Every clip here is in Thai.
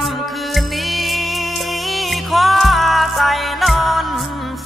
ำคืนนี้ขอใส่นอน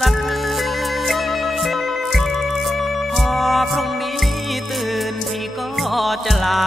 สักคืนพอพรุ่งนี้ตื่นพี่ก็จะลา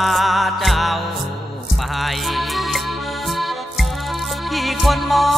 เจ้าไปพี่คนมอ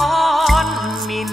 นมิน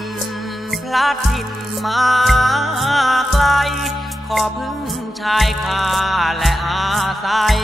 พลัดถิ่นมาไกล ขอพึ่งชายคาและอาศัย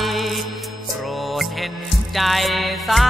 โปรดเห็นใจสา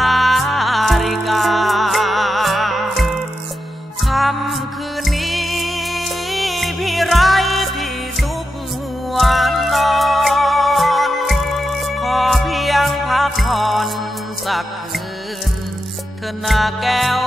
น้าแก้ว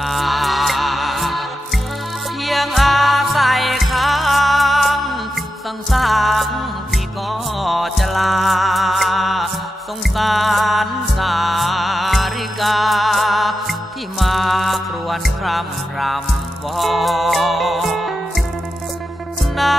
ตา เพียงอาศัยค้างสังสารพี่ก็จะลา สงสารสาริกา ที่มาครวนครำรำวอนหน้า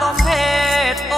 สมเพศโอ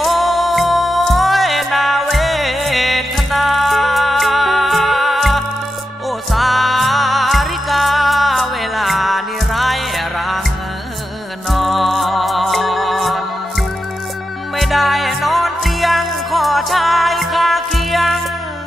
ได้นอนเตียงขอชายคาเคียง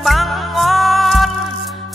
บังงอน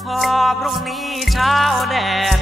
พอพรุ่งนี้เช้าแดด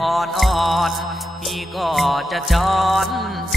อ่อนอ่อนๆพี่ก็จะจอน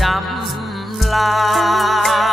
จำลา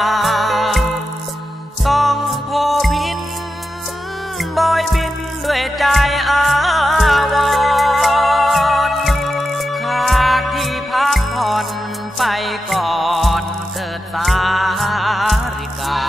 ริกา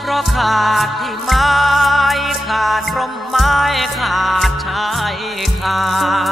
เพราะขาดที่ไม้ ขาดร่มไม้ ขาดชายคาขา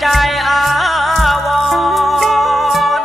ใจอาวร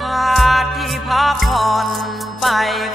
ขาดที่พักผ่อนไป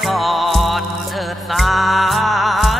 ก่อนเถิดสา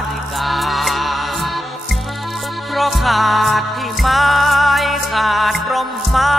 ริกา เพราะขาดที่ไม้ขาดร่มไม้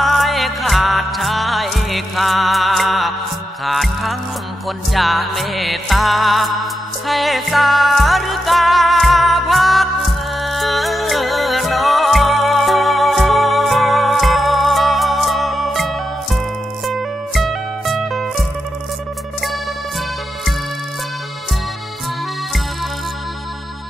ขาดชายคาขาดทั้งคนจะเมตตาให้สาริกา